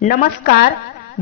नमस्कार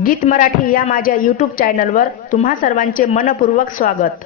गीत मराठी या माझ्या यूट्यूब चॅनलवर तुम्हा सर्वांचे मनपूर्वक स्वागत.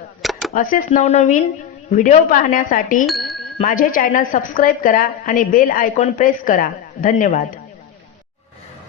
असेच नवनवीन व्हिडिओ पाहण्यासाठी माझे चॅनल सबस्क्राईब करा आणि बेल आयकॉन प्रेस करा. धन्यवाद.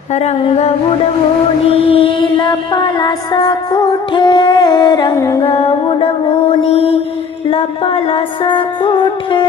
रंग उडवूनी लपालासा कुठे? रंग उडवूनी लपालासा कुठे?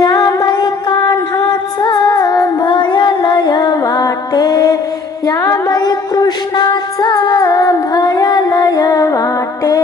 यामै कान्हाचं भयलय वाटे. यामै कृष्णाचं भयलय वाटे.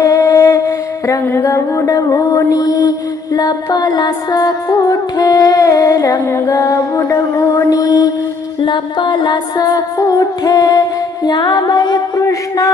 रंग उडवूनी लपलास कुठे? रंग उडवूनी लपलास कुठे? यामै कृष्णा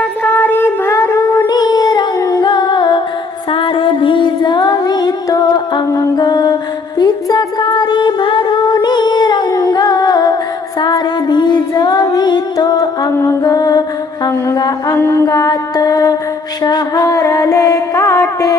प्रकारे भरुनी रंग सारे भिजवितो अंग. पिचकारी भरून रंग सारे भिजवितो अंग. अंग अंगात शहरले काटे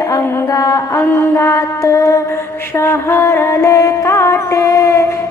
अंगा अंगात शहरले काटे.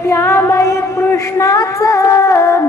यामय कृष्णाचं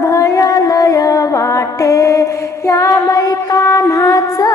वाटे. या कान्हाचं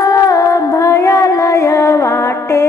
भयलय वाटे.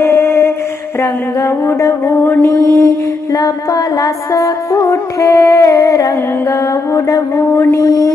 रंग उडवूनी लपलास कुठे? रंग उडवूनी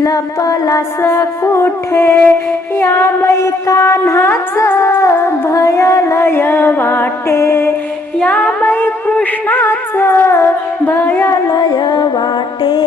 लपलास कुठे? या कान्हाचं भयलय वाटे. यामै कृष्णाचं भयलय वाटे.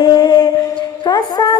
कसा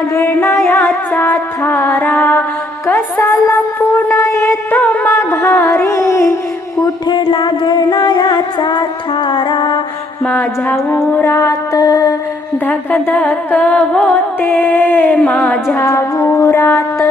कुठे थारा. कसा लपून येतो माघारी? कुठे लागे थारा? माझ्या उरात धकधक होते. माझ्या उरात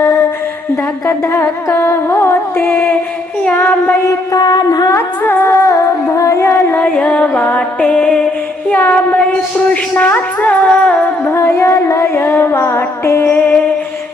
धकधक होते. या मै कान्हाचं भयलय वाटे. या बै कृष्णाचं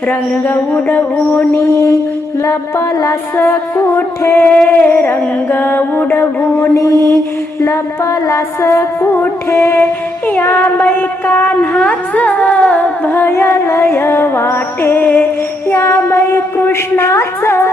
रंग उडवूनी लपलास कुठे? रंग उडवूनी लपलास कुठे? या मै कान्हाचं भयलय वाटे. या बै कृष्णाचं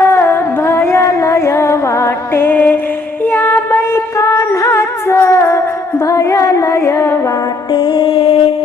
भयलय वाटे. या मै कान्हाचं भयलय वाटे.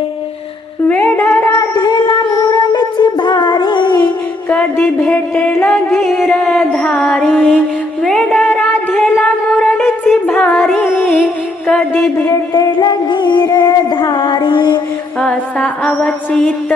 कधी भेटेल गिरधारी? वेड राधेला मुरडीची भारी. कधी भेटेल गिरधारी? असा अवचित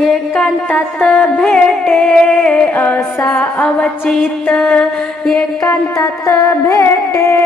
एकांतात भेटे. असा अवचित एकांतात भेटे.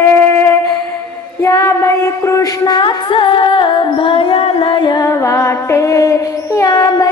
या बाई कृष्णाचं भयलय वाटे. या बाई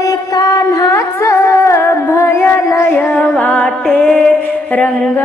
रंग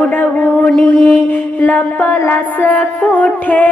उडवूनी लपलास कुठे?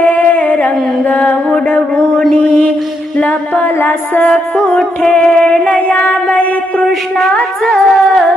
रंग उडवूनी लपलास कुठे? नया बाई कृष्णाचं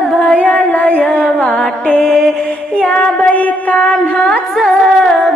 भयलय वाटे. या बाई कान्हाचं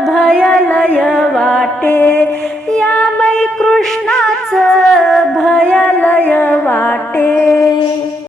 भयलय वाटे. या बाई कृष्णा